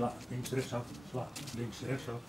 sla, links, rechtsaf, sla, links, rechtsaf,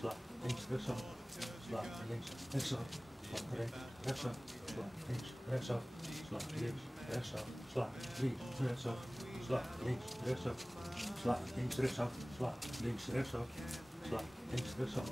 sla, links, rechtsaf, sla, links, rechtsaf, sla, rechts, rechtsaf, sla, links, rechtsaf, sla, links, rechtsaf, sla, links, rechtsaf, sla, links, rechtsaf, sla, links, rechtsaf, sla, links, rechtsaf, sla, links, rechtsaf,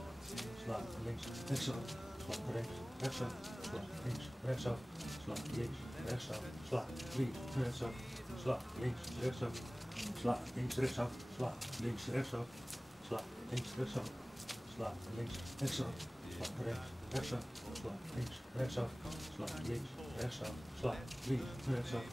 sla, links, rechtsaf, sla, rechts, rechtsaf, sla, links, rechtsaf, sla, links, rechtsaf, sla, links, rechtsaf, sla, links, rechtsaf, sla, links, rechtsaf, sla, links, rechtsaf, sla, links, rechtsaf, sla, links, rechtsaf, sla, rechts, rechtsaf, sla, links, rechtsaf, sla, links, rechtsaf, sla, links, rechtsaf,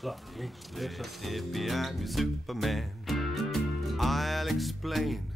sla, links, rechtsaf. Dippy, I'm Superman. I'll explain